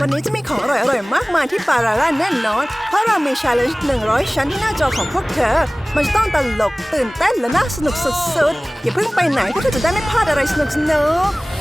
วันนี้จะมีของอร่อยๆ มากมายที่ปาราล่าแน่นอน เพราะเรามีชาเลนจ์100 ชั้นที่หน้าจอของพวกเธอ มันจะต้องตลกตื่นเต้นและน่าสนุกสุดๆ อย่าเพิ่งไปไหนเพื่อเธอจะได้ไม่พลาดอะไรสนุกๆ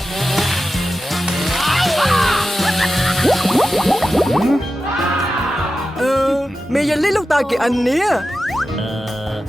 เออมีเยลลี่ลูกตากี่อันเนี้ย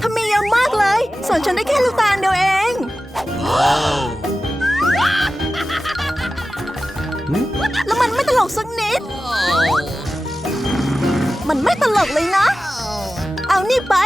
ทำมีเยอะมากเลย ส่วนฉันได้แค่ลูกตาอันเดียวเอง แล้วมันไม่ตลกสักนิด มันไม่ตลกเลยนะ เอานี่ไป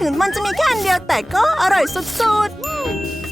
ถึงมันจะมีแค่อันเดียวแต่ก็อร่อยสุด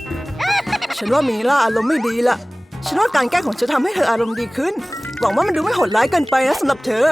ๆ ฉันว่ามีล่าอารมณ์ไม่ดีละ ฉันว่าการแก้ของฉันทำให้เธออารมณ์ดีขึ้น หวังว่ามันดูไม่โหดร้ายเกินไปนะสำหรับเธอ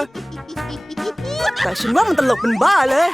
แต่ฉันว่ามันตลกเป็นบ้าเลย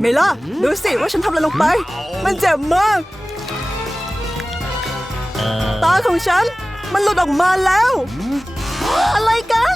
เมล่าดูสิว่าฉันทำอะไรลงไป มันเจ็บมาก ตาของฉัน มันหลุดออกมาแล้ว อะไรกัน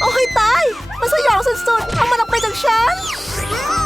โอ้ยตาย มันสยองสุดๆ เอามันออกไปจากฉัน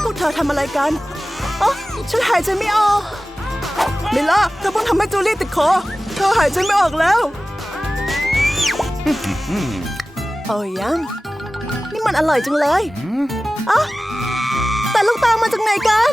พวกเธอทำอะไรกันโอ้ฉันหายใจไม่ออก มิลล่าเธอเพิ่งทำให้จูลี่ติดคอ เธอหายใจไม่ออกแล้ว โอ้ยยังนี่มันอร่อยจังเลยอะแต่ลูกตามาจากไหนกัน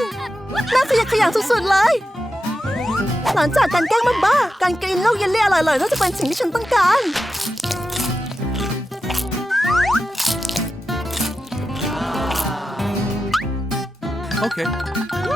น่าขยะแขยงสุดๆเลย หลังจากการแกล้งบ้าๆการกินลูกเยลลี่อร่อยๆน่าจะเป็นสิ่งที่ฉันต้องการ Okay.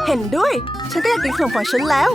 เห็นด้วย ฉันก็อยากกินขนมของฉันแล้ว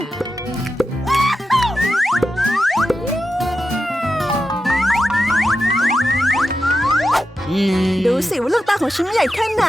ดูสิว่าลูกตาของฉันใหญ่แค่ไหน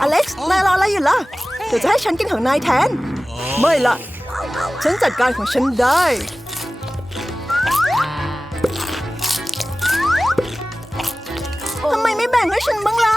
อเล็กซ์ นายรออะไรอยู่ล่ะ เดี๋ยวจะให้ฉันกินของนายแทน ไม่ละ ฉันจัดการของฉันได้ ทำไมไม่แบ่งให้ฉันบ้างล่ะ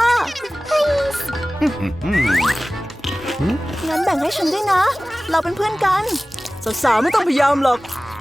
งั้นแบ่งให้ฉันด้วยนะ เราเป็นเพื่อนกัน สาวๆไม่ต้องพยายามหรอก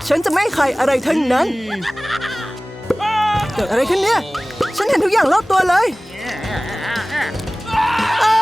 ฉันจะไม่ให้ใครอะไรทั้งนั้น เกิดอะไรขึ้นเนี่ย ฉันเห็นทุกอย่างรอบตัวเลยอ้า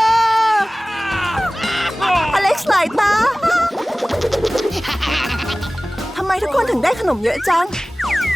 อเล็กซ์หลายตา ทำไมทุกคนถึงได้ขนมเยอะจัง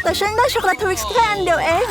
แต่ฉันได้ช็อกโกแลตทวิกซ์แค่อันเดียวเอง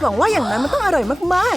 หวังว่าอย่างนั้นมันต้องอร่อยมาก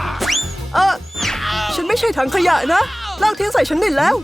ๆ เออฉันไม่ใช่ถังขยะนะลากทิ้งใส่ฉันได้แล้ว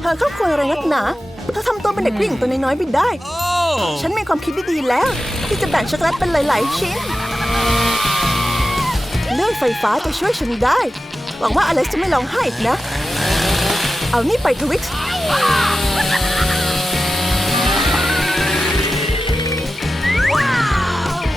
เธอเข้าควรอะไรนักหนาเธอทำตัวเป็นเด็กผู้หญิงตัวน้อยๆไปได้ ฉันมีความคิดดีๆแล้ว ที่จะแบ่งช็อกโกแลตเป็นหลาย ๆ ชิ้นเลื่อยไฟฟ้าจะช่วยฉันได้ หวังว่าอเล็กซ์จะไม่ร้องไห้อีกนะ เอานี่ไปทวิกซ์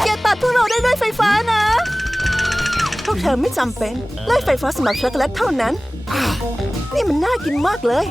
อย่าตัดพวกเราได้ด้วยไฟฟ้านะ พวกเธอไม่จำเป็นเลื่อยไฟฟ้าสำหรับช็อกโกแลตเท่านั้น นี่มันน่ากินมากเลย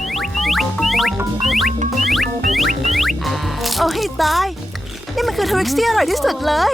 โอ้ให้ตาย นี่มันคือทวิกซ์ที่อร่อยที่สุดเลย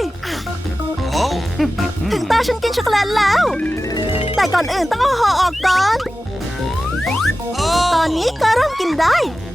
ถึงตาฉันกินช็อกโกแลตแล้ว แต่ก่อนอื่นต้องเอาห่อออกก่อน ตอนนี้ก็เริ่มกินได้ดี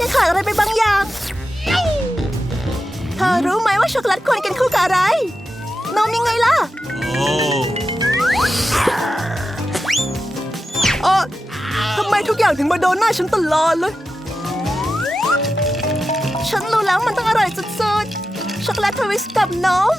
ยังขาดอะไรไปบางอย่าง เธอรู้ไหมว่าช็อกโกแลตควรกินคู่กับอะไร นมยังไงล่ะ Oh. เออทำไมทุกอย่างถึงมาโดนหน้าฉันตลอดเลย ฉันรู้แล้วมันต้องอร่อยสุดๆ ช็อกโกแลตทวิสต์กับนม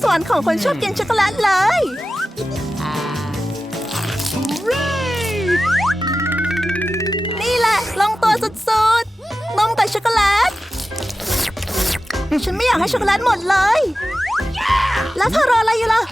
สวรรค์ของคนชอบกินช็อกโกแลตเลย ฉันไม่อยากให้ช็อกโกแลตหมดเลย แล้วเธอรออะไรอยู่ล่ะ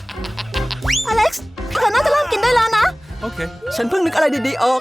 อเล็กซ์เธอน่าจะเริ่มกินได้แล้วนะ Okay. ฉันเพิ่งนึกอะไรดีๆออก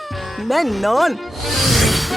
แน่นอน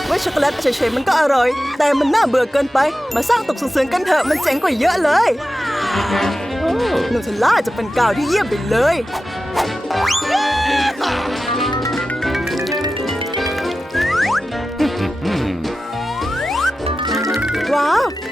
ว่าช็อกโกแลตเฉยๆมันก็อร่อย แต่มันน่าเบื่อเกินไป มาสร้างตกสุนๆกันเถอะ มันเจ๋งกว่าเยอะเลยนูเทลล่าจะเป็นกาวที่เยี่ยมไปเลย ว้าวอเล็กซ์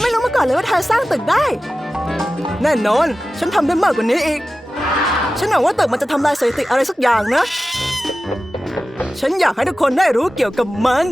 เราไม่รู้มาก่อนเลยว่าเธอสร้างตึกได้ แน่นอน ฉันทำได้มากกว่านี้อีก ฉันหวังว่าตึกมันจะทำลายสถิติอะไรสักอย่างนะ ฉันอยากให้ทุกคนได้รู้เกี่ยวกับมัน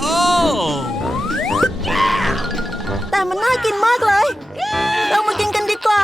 Oh. แต่มันน่ากินมากเลย เรามากินกันดีกว่า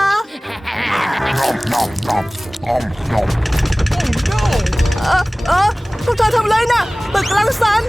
เออเออพวกเธอทำอะไรน่ะตึกกำลังสั่น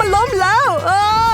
มันล้มแล้ว เอออเล็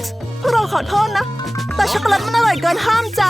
กซ์พวกเราขอโทษนะ แต่ช็อกโกแลตมันอร่อยเกินห้ามใจ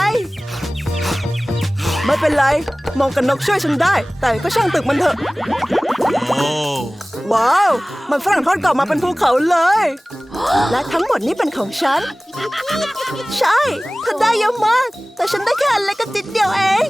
ไม่เป็นไรหมองกันนกช่วยฉันได้ แต่ก็ช่างตึกมันเถอะ Oh. ว้าว มันฝรั่งทอดกรอบมาเป็นภูเขาเลย และทั้งหมดนี้เป็นของฉัน ใช่เธอได้เยอะมาก แต่ฉันได้แค่อันเล็กกระจิตเดียวเอง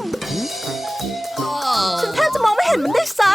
ฉันแทบจะมองไม่เห็นมันได้ซ้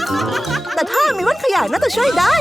ำ แต่ถ้ามีแว่นขยายน่าจะช่วยได้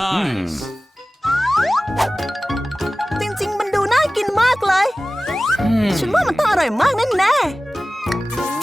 Nice. จริงๆ มันดูน่ากินมากเลย ฉันว่ามันต้องอร่อยมากแน่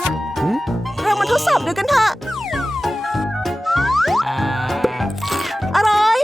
ๆเรามาทดสอบดูกันเถอะ อร่อย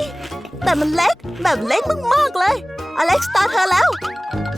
แต่มันเล็กแบบเล็กมากๆเลย อเล็กซ์ตาเธอแล้ว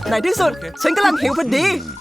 ในที่สุด ฉันกำลังหิวพอดี Oh.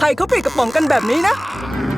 ใครเขาปิดกระป๋องกันแบบนี้นะ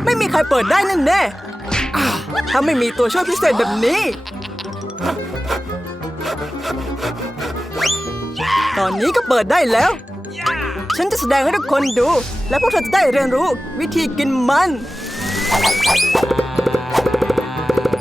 ไม่มีใครเปิดได้แน่แน่ถ้าไม่มีตัวช่วยพิเศษแบบนี้ ตอนนี้ก็เปิดได้แล้ว ฉันจะแสดงให้ทุกคนดู และพวกเธอจะได้เรียนรู้วิธีกินมัน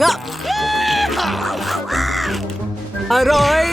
งะอร่อย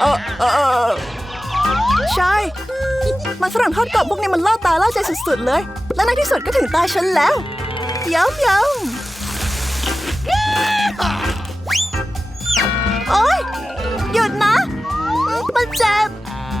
เออเออใช่ มันฝรั่งทอดกรอบพวกนี้มันล่อตาล่อใจสุดๆเลย และในที่สุดก็ถึงตาฉันแล้วยำยำโอ๊ยหยุดนะ มันเจ็บ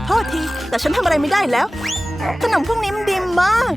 โทษที แต่ฉันทำอะไรไม่ได้แล้ว ขนมพวกนี้มันดีมาก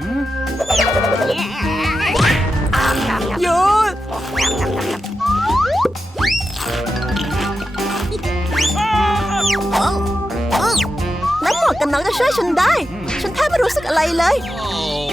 จะช่วยฉันได้ ฉันแทบไม่รู้สึกอะไรเลย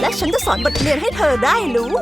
และฉันจะสอนบทเรียนให้เธอได้รู้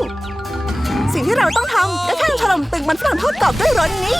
สิ่งที่เราต้องทำก็แค่ถล่มตึกมันฝรั่งทอดกรอบด้วยรถนี้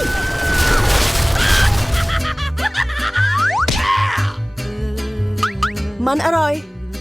มันอร่อย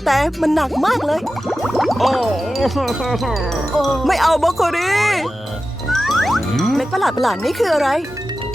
แต่มันหนักมากเลย ไม่เอาบรอกโคลีเม็ดประหลาดประหลาดนี่คืออะไร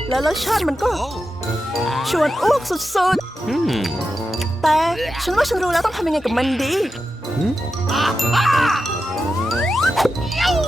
แล้วรสชาติมันก็ ชวนอ้วกสุดๆ แต่ ฉันว่าฉันรู้แล้วต้องทำยังไงกับมันดี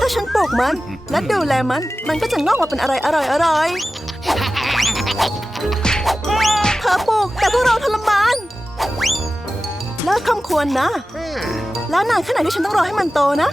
ถ้าฉันปลูกมัน และดูแลมัน มันก็จะงอกมาเป็นอะไรอร่อยอร่อยเธอปลูกแต่พวกเราทรมานแล้วคำควรนะ แล้วนานแค่ไหนที่ฉันต้องรอให้มันโตนะ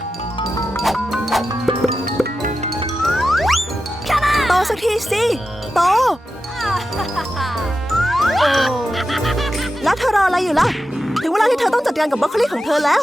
โตสักทีสิโต เธอรออะไรอยู่ล่ะ ถึงเวลาที่เธอต้องจัดการกับบรอกโคลีของเธอแล้ว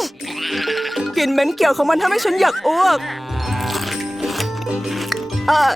กลิ่นเหม็นเกี่ยวของมันทำให้ฉันอยากอ้วก เออ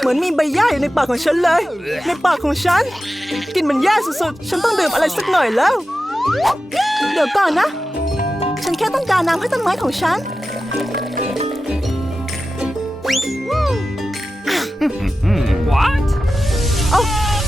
เหมือนมีใบหญ้าอยู่ในปากของฉันเลย ในปากของฉัน กลิ่นมันแย่สุดๆ ฉันต้องดื่มอะไรสักหน่อยแล้ว เดี๋ยวก่อนนะ ฉันแค่ต้องการน้ำให้ต้นไม้ของฉัน What? โอ้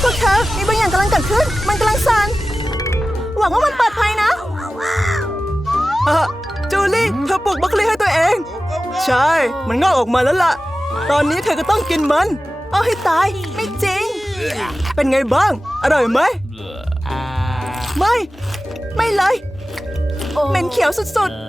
พวกเธอมีบางอย่างกำลังเกิดขึ้น มันกำลังสั่น หวังว่ามันปลอดภัยนะเออจูลี่เธอปลูกบรอกโคลีให้ตัวเอง ใช่ มันงอกออกมาแล้วล่ะ ตอนนี้เธอก็ต้องกินมัน เอาให้ตาย ไม่จริง เป็นไงบ้าง อร่อยไหม ไม่ ไม่เลยเหม็นเขียวสุดๆ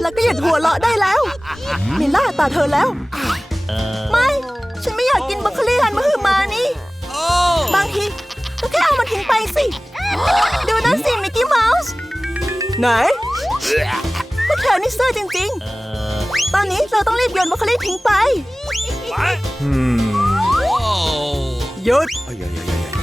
แล้วก็หยุดหัวเราะได้แล้ว มิล่าตาเธอแล้ว ไม่ ฉันไม่อยากกินบรอกโคลีหันมาหือมานี่ Oh. บางที ก็แค่เอามาทิ้งไปสิ ดูนั่นสิมิกกี้เมาส์ ไหนพวกเธอนี่ซื่อจริง ๆ ตอนนี้เราต้องรีบโยนบรอกโคลีทิ้งไป What? Oh. หยุด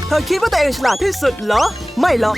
เธอคิดว่าตัวเองฉลาดที่สุดเหรอ ไม่หรอก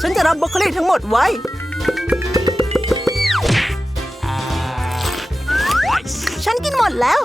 ฉันจะรับบรอกโคลีทั้งหมดไว้ Nice. ฉันกินหมดแล้ว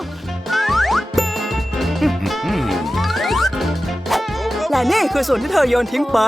และนี่คือส่วนที่เธอโยนทิ้งไป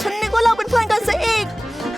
ฉันนึกว่าเราเป็นเพื่อนกันซะอีก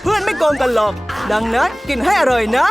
เพื่อนไม่โกงกันหรอก ดังนั้นกินให้อร่อยนะ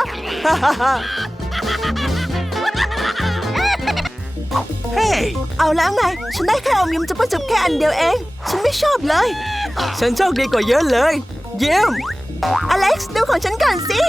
Hey. เอาแล้วไง ฉันได้แค่อมยิ้มจุ๊บจุ๊บแค่อันเดียวเอง ฉันไม่ชอบเลย ฉันโชคดีกว่าเยอะเลย เยี่ยม อเล็กซ์ดูของฉันก่อนสิ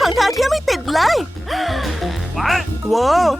ของเธอเที่ยวไม่ติดเลย ว้าว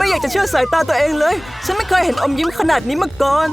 ไม่อยากจะเชื่อสายตาตัวเองเลย ฉันไม่เคยเห็นอมยิ้มขนาดนี้มาก่อน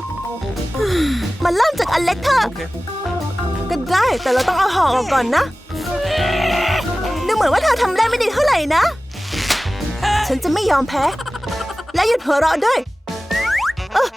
มันเริ่มจากอันเล็กเถอะ Okay. ก็ได้แต่เราต้องเอาห่อออกก่อนนะมือนว่าเธอทำได้ไม่ดีเท่าไหร่นะ ฉันจะไม่ยอมแพ้ และหยุดหัวเราะด้วยเออ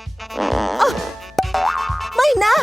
เออไม่นะ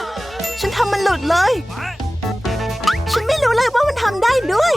ฉันทำมันหลุดเลย ฉันไม่รู้เลยว่ามันทำได้ด้วย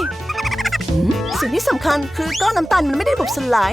สิ่งที่สำคัญคือก้อนน้ำตาลมันไม่ได้บุบสลาย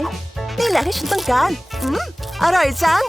นี่แหละที่ฉันต้องการ อืม อร่อยจัง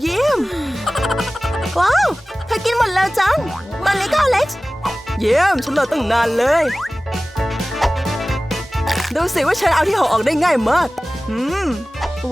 เยี่ยม ว้าวเธอกินหมดแล้วจังตอนนี้ก็อเล็กซ์ เยี่ยม ฉันรอตั้งนานเลย ดูสิว่าฉันเอาที่ห่อออกได้ง่ายมาก อืม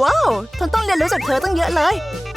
ว้าวฉันต้องเรียนรู้จากเธอตั้งเยอะเลย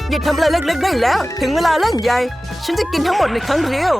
หยุดทำอะไรเล็กๆได้แล้ว ถึงเวลาเล่นใหญ่ ฉันจะกินทั้งหมดในครั้งเดียว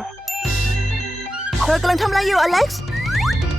เธอกำลังทำอะไรอยู่อเล็กซ์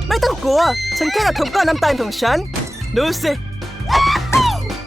ไม่ต้องกลัว ฉันแค่จะทุบก้อนน้ำตาลของฉัน ดูสิ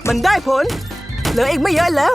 มันได้ผล เหลืออีกไม่เยอะแล้ว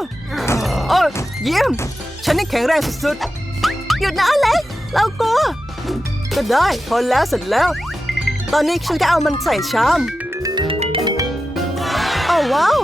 โอ้เยี่ยม ฉันนี่แข็งแรงสุดๆ หยุดนะอเล็ก เรากลัว ก็ได้พอแล้วเสร็จแล้ว ตอนนี้ฉันก็เอามันใส่ชามโอ้ว้าว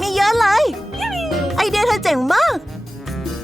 มีเยอะเลย ไอเดียเธอเจ๋งมาก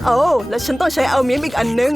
โอ้แล้วฉันต้องใช้เอามีมอีกอันนึง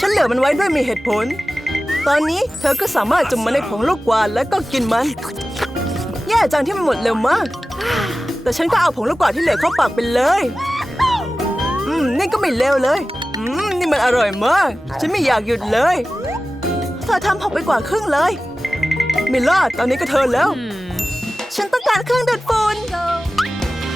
ฉันเหลือมันไว้ด้วยมีเหตุผล ตอนนี้เธอก็สามารถจุ่มมันในผงลูกกวาดแล้วก็กินมัน แย่จังที่มันหมดเร็วมาก แต่ฉันก็เอาผงลูกกวาดที่เหลือเข้าปากไปเลย อืม นี่ก็ไม่เลวเลย อืม นี่มันอร่อยมาก ฉันไม่อยากหยุดเลย เธอทำหกไปกว่าครึ่งเลย มิลล่า ตอนนี้ก็เธอแล้ว ฉันต้องการเครื่องดูดฝุ่น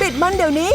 ปิดมันเดี๋ยวนี้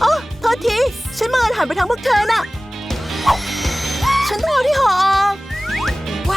โอ้โทษที ฉันมือหันไปทางพวกเธอน่ะ ฉันต้องเอาที่ห่อออก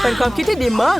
เป็นความคิดที่ดีมาก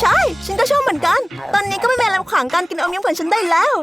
ใช่ ฉันก็ชอบเหมือนกัน ตอนนี้ก็ไม่มีอะไรขวางการกินอมยิ้มของฉันได้แล้ว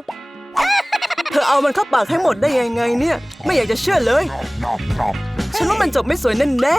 เธอเอามันเข้าปากให้หมดได้ยังไงเนี่ย ไม่อยากจะเชื่อเลย ฉันว่ามันจบไม่สวยแน่แน่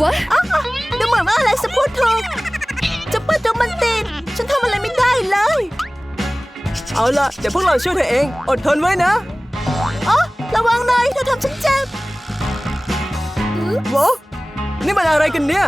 What? ๆดูเหมือนว่าอะไรจะพูดถูกจะเปิดจมันติด ฉันทำอะไรไม่ได้เลย เอาล่ะ เดี๋ยวพวกเราช่วยเธอเอง อดทนไว้นะอ๋อระวังหน่อยเธอทำฉันเจ็บโว้ นี่มันอะไรกันเนี่ย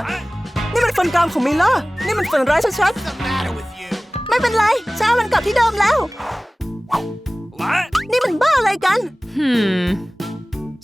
นี่มันฟันกรามของมิลล่า นี่มันฝันร้ายชัด the matter with you? ๆไม่เป็นไรจ้ามันกลับที่เดิมแล้ว What? นี่มันบ้าอะไรกัน Hmm.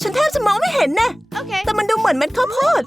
ฉันแทบจะมองไม่เห็นแน่ Okay. แต่มันดูเหมือนเม็ดข้าวโพด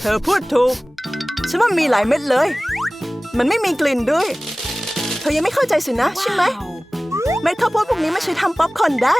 เธอพูดถูก ฉันว่ามีหลายเม็ดเลย มันไม่มีกลิ่นด้วย เธอยังไม่เข้าใจสินะใช่ไหมเม็ดข้าวโพดพวกนี้มันใช้ทำป๊อปคอร์นได้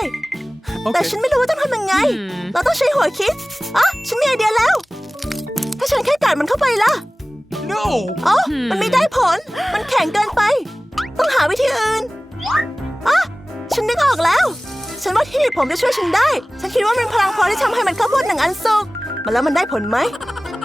แต่ฉันไม่รู้ว่าต้องทำยังไง เราต้องใช้หัวคิดอะฉันมีไอเดียแล้ว ถ้าฉันแค่กัดมันเข้าไปล่ะ No! อ๋อมันไม่ได้ผล มันแข็งเกินไป ต้องหาวิธีอื่นอะฉันนึกออกแล้ว ฉันว่าที่หนีบผมจะช่วยฉันได้ ฉันคิดว่ามันพลังพอที่ทำให้มันข้าวโพดหนึ่งอันสุกมาแล้วมันได้ผลไหม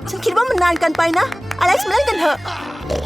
ฉันคิดว่ามันนานเกินไปนะ อเล็กซ์มาเล่นกันเถอะ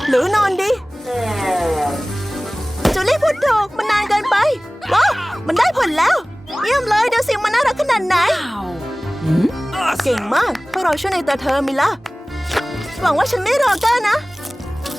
หรือนอนดีจูลี่พูดถูกมันนานเกินไปว้าวมันได้ผลแล้ว เยี่ยมเลยเดี๋ยวสิมันน่ารักขนาดไหนเก่ง Awesome! มากพวกเราช่วยในตัวเธอมิล่ะ หวังว่าฉันไม่รอเกอร์นะ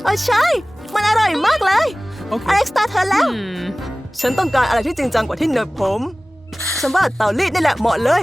เออใช่ มันอร่อยมากเลยอ Okay. เล็กซ์ตาเธอแล้ว Hmm. ฉันต้องการอะไรที่จริงจังกว่าที่เหน็บผม ฉันว่าเตารีดนี่แหละเหมาะเลย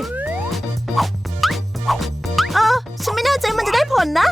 เออฉันไม่แน่ใจมันจะได้ผลนะ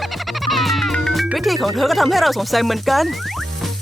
วิธีของเธอก็ทำให้เราสงสัยเหมือนกัน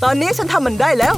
ตอนนี้ฉันทำมันได้แล้ว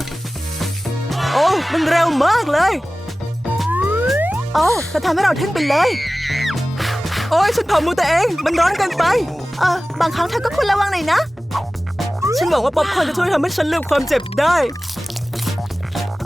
โอ้ มันเร็วมากเลยโอ้เธอทำให้เราทึ่งไปเลย โอ้ยฉันเผามือตัวเอง มันร้อนเกินไป เออ บางครั้งเธอก็ควรระวังหน่อยนะ ฉันหวังว่าป๊อปคอร์นจะช่วยทำให้ฉันลืมความเจ็บได้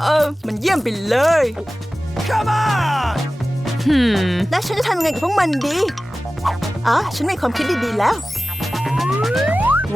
เออ มันเยี่ยมไปเลย Come on! Hmm. แล้วฉันจะทำยังไงกับพวกมันดีอะฉันมีความคิดดีๆแล้ว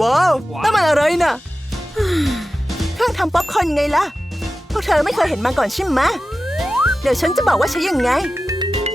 ว้าวนั่นมันอะไรน่ะ เครื่องทำป๊อปคอร์นไงล่ะ พวกเธอไม่เคยเห็นมาก่อนใช่ไหมเดี๋ยวฉันจะบอกว่าใช้ยังไง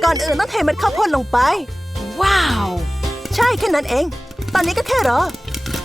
ก่อนอื่นต้องเทเม็ดข้าวโพดลงไป Wow. ใช่แค่นั้นเอง ตอนนี้ก็แค่รอ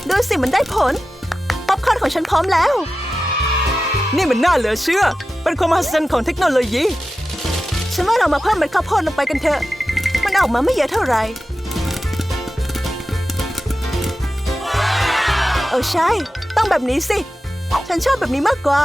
ดูสิมันได้ผล ป๊อปคอร์นของฉันพร้อมแล้ว นี่มันน่าเหลือเชื่อ เป็นความมหัศจรรย์ของเทคโนโลยี ฉันว่าเรามาเพิ่มเม็ดข้าวโพดลงไปกันเถอะ มันออกมาไม่เยอะเท่าไหร่เออใช่ ต้องแบบนี้สิ ฉันชอบแบบนี้มากกว่า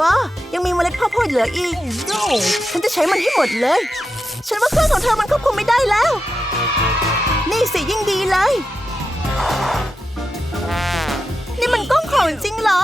ว้ายังมีเมล็ดข้าวโพดเหลืออีก No! ฉันจะใช้มันให้หมดเลย ฉันว่าเครื่องของเธอมันควบคุมไม่ได้แล้ว นี่สิยิ่งดีเลย นี่มันกล้องของจริงเหรอ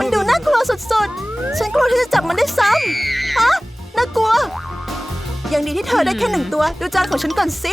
มันดูน่ากลัวสุดๆ ฉันกลัวที่จะจับมันได้ซ้ำฮะน่ากลัว ยังดีที่เธอได้แค่หนึ่งตัว ดูจานของฉันก่อนสิ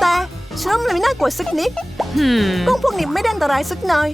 แต่ฉันว่ามันไม่น่ากลัวสักนิด Hmm. กุ้งพวกนี้ไม่ได้อันตรายสักหน่อย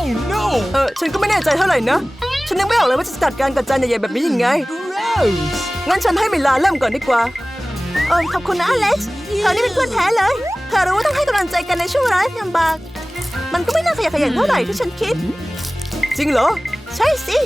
Oh no! เออฉันก็ไม่แน่ใจเท่าไหร่นะ ฉันนึกไม่ออกเลยว่าจะจัดการกับจานใหญ่ๆแบบนี้ยังไง Gross! งั้นฉันให้เวลาเริ่มก่อนดีกว่าเออขอบคุณนะอเล็กซ์เธอนี่เป็นเพื่อนแท้เลยเธอรู้ว่าต้องให้กำลังใจกันในช่วงร้ายลำบาก มันก็ไม่น่าขยะแขยงเท่าไหร่ที่ฉันคิด จริงเหรอ ใช่สิ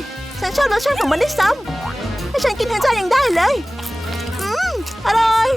ฉันชอบรสชาติของมันได้วยซ้ำให้ฉันกินทั้งจานยังได้เลย อืม อร่อย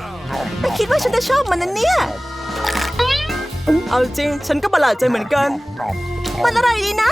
ไม่คิดว่าฉันจะชอบมันนะเนี่ย เอาจริง ฉันก็ประหลาดใจเหมือนกัน มันอร่อยดีนะ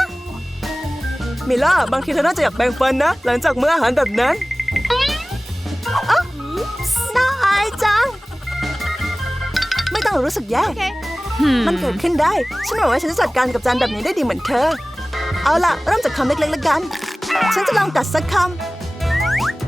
มิล่าบางทีเธอน่าจะอยากแบ่งฟันนะ หลังจากมื้ออาหารแบบนั้นอ๊ะน่าอายจัง ไม่ต้องรู้สึกแย่ Hmm. มันเกิดขึ้นได้ ฉันหวังว่าฉันจะจัดการกับจานแบบนี้ได้ดีเหมือนเธอ เอาล่ะ เริ่มจากคำเล็กๆแล้วกัน ฉันจะลองกัดสักค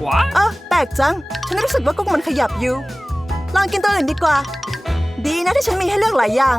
What? ำเออแปลกจัง ฉันรู้สึกว่ากุ้งมันขยับอยู่ ลองกินตัวอื่นดีกว่า ดีนะที่ฉันมีให้เลือกหลายอย่าง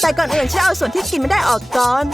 แต่ก่อนอื่นฉันเอาส่วนที่กินไม่ได้ออกก่อน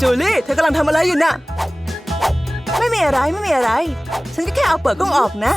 จูลี่ เธอกำลังทำอะไรอยู่น่ะ ไม่มีอะไรไม่มีอะไร ฉันก็แค่เอาเปลือกกุ้งออกนะ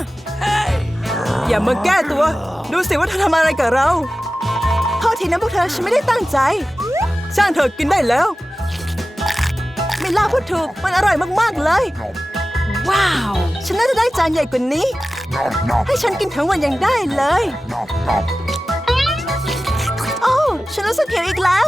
อย่ามาแก้ตัว ดูสิว่าเธอทำอะไรกับเราโทษทีนะพวกเธอฉันไม่ได้ตั้งใจช่างเธอกินได้แล้วมิล่าพูดถูกมันอร่อยมากๆเลย Wow. ฉันน่าจะได้จานใหญ่กว่านี้ ให้ฉันกินทั้งวันยังได้เลยโอ้ ฉันรู้สึกหิวอีกแล้ว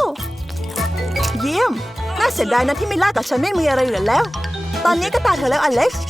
เยี่ยม น่าเสียดายนะที่ไมิล่ากับฉันไม่มีอะไรเหลือแล้ว ตอนนี้ก็ตาเธอแล้วอเล็กซ์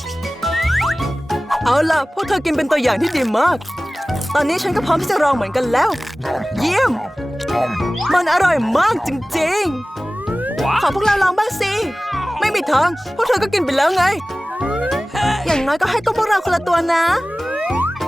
เอาล่ะ พวกเธอกินเป็นตัวอย่างที่ดีมาก ตอนนี้ฉันก็พร้อมที่จะลองเหมือนกันแล้ว เยี่ยม มันอร่อยมากจริงๆ ขอพวกเราลองบ้างสิ ไม่มีทาง พวกเธอก็กินไปแล้วไง อย่างน้อยก็ให้ต้องพวกเราคนละตัวนะ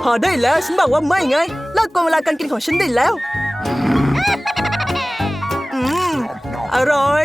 พอได้แล้ว ฉันบอกว่าไม่ไงเลิกโกงเวลาการกินของฉันได้แล้ว อร่อย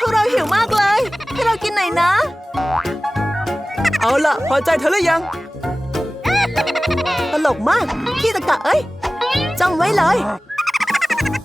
พวกเราหิวมากเลย ให้เรากินหน่อยนะ เอาล่ะ พอใจเธอหรือยัง ตลกมากขี้ตะกะเอ้ยจำไว้เลย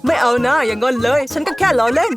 ไม่เอานะ อย่างงอนเลย ฉันก็แค่ล้อเล่น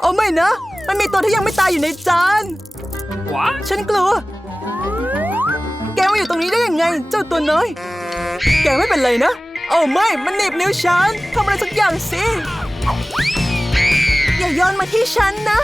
โอ้ไม่นะ มันมีตัวที่ยังไม่ตายอยู่ในจาน What? ฉันกลัว แกมาอยู่ตรงนี้ได้ยังไง เจ้าตัวน้อย แกไม่เป็นไรนะ โอ้ไม่ มันหนีบนิ้วฉันทำอะไรสักอย่างสิ อย่าโย้อนมาที่ฉันนะ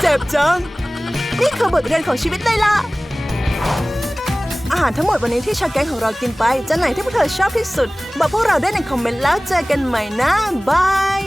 เจ็บจัง นี่คือบทเรียนของชีวิตเลยล่ะ อาหารทั้งหมดวันนี้ที่ชาวแก๊งของเรากินไปจะไหนที่พวกเธอชอบที่สุด บอกพวกเราได้ในคอมเมนต์แล้วเจอกันใหม่นะบาย